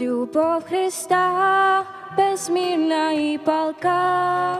Любов Христа безмірна і палка,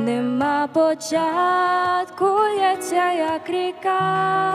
нема початку, лється, як ріка,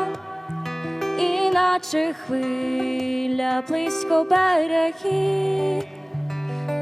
іначе хвиля близько берегів,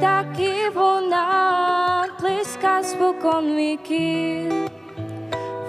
так і вона близька спокон віків.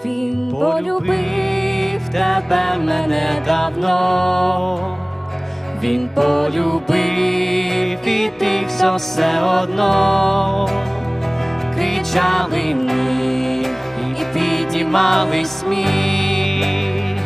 Він полюбив тебе мене давно. Він полюбив і тих все одно, кричали ні і підіймали сміх,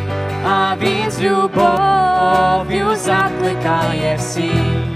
а він з любов'ю закликає всіх.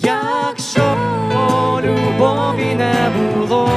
Якщо любові не було,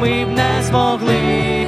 ми б не змогли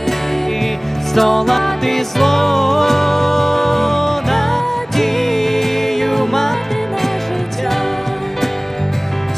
здолати зло,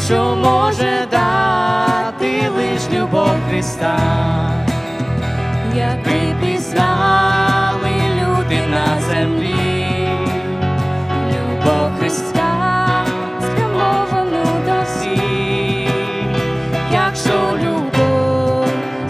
що може дати лиш любов Христа, який пізнали люди на землі, любов Христа спрямовану до всіх, якщо любов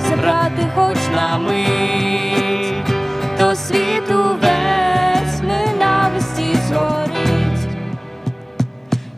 забрати хоч на мить, то світу весь ненависті згорить.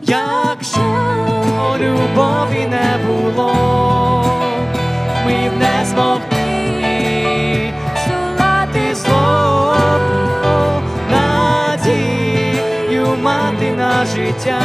Якщо любові не було, ми б не змогли здолати зло, надію мати на життя,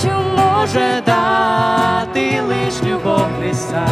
що може дати лиш любов Христа.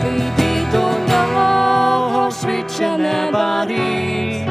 Прийди до нього швидше не барись,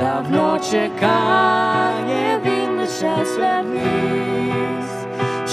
давно чекає він лише звернись,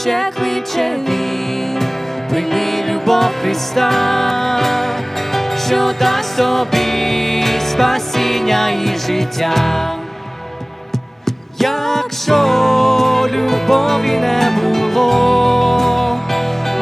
ще кличе він, прийми любов Христа, що дасть тобі спасіння і життя. Якщо любові не було,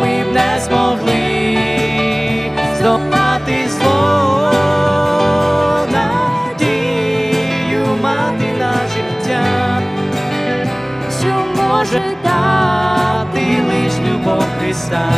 ми б не змогли здолати зло, може лиш любов Христа.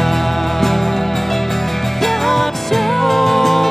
Якщо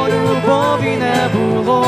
любові не було,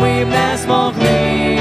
ми б не змогли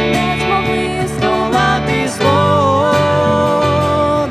здолати зло,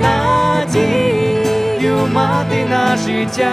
надію мати на життя,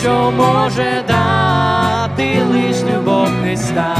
Що може дати лиш любов Христа.